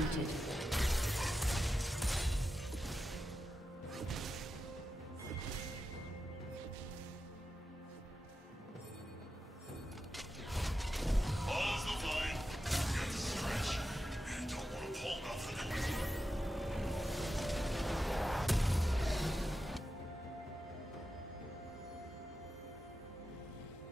defeated.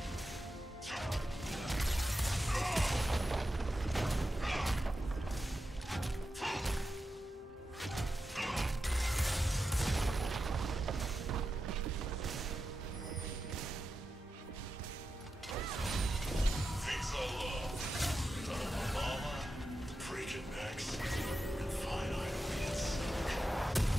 Blood.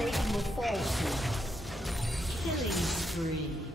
Plate will fall soon. Killing spree.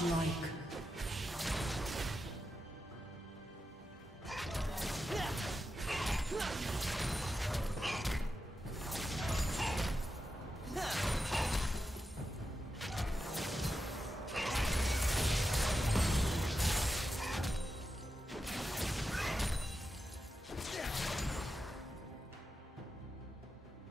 Godlike.